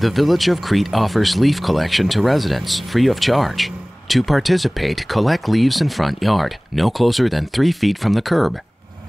The Village of Crete offers leaf collection to residents free of charge. To participate, collect leaves in front yard, no closer than 3 feet from the curb.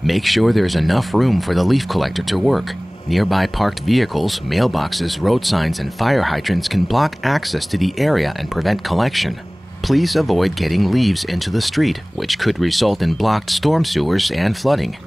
Make sure there's enough room for the leaf collector to work. Nearby parked vehicles, mailboxes, road signs, and fire hydrants can block access to the area and prevent collection. Please avoid getting leaves into the street, which could result in blocked storm sewers and flooding.